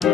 This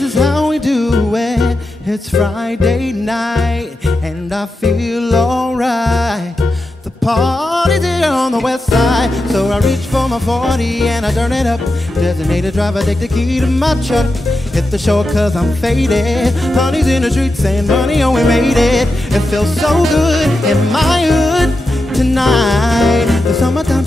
is how we do it. It's Friday night, and I feel alright. The party's here on the west side, so I reach for my 40 and I turn it up. Designated driver, take the key to my truck. Hit the shore cause I'm faded. Honey's in the streets, saying, Money, oh, we made it. It feels so good in my hood tonight. The summertime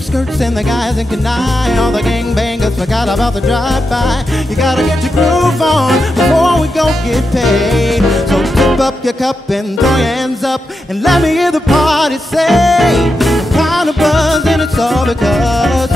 skirts and the guys in Kani. All the gangbangers forgot about the drive-by. You gotta get your groove on before we go get paid. So tip up your cup and throw your hands up and let me hear the party say. I'm kinda buzz and it's all because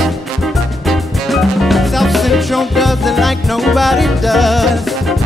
South Central does it like nobody does.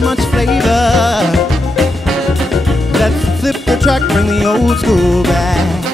Much flavor. Let's flip the track, bring the old school back.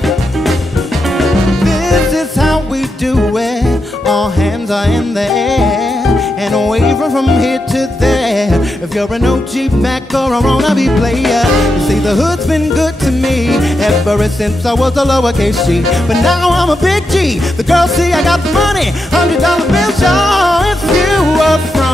This is how we do it. All hands are in the air and waving from here to there. If you're an OG Mac or a wannabe player, you see the hood's been good to me ever since I was a lowercase G. But now I'm a big G. The girls see I got the money, hundred dollar bills, y'all. You from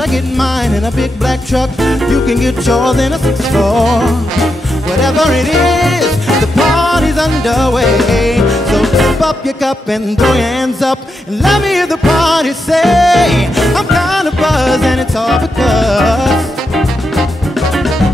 gotta get mine in a big black truck. You can get yours in a 6'4". Whatever it is, the party's underway. So tip up your cup and throw your hands up and let me hear the party say, I'm kinda buzzed and it's all because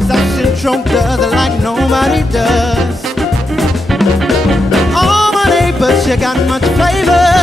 South Central does it like nobody does. All my neighbors, you got much flavor.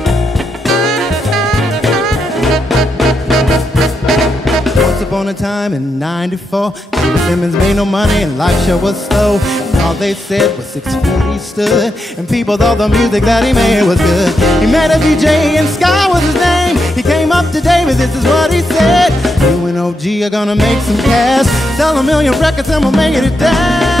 Upon a time in 94, David Simmons made no money and life sure was slow. And all they said was six feet he stood, and people thought the music that he made was good. He met a DJ and Sky was his name. He came up to David, this is what he said. You and Oji are gonna make some cash, sell a million records and we'll make it a dash.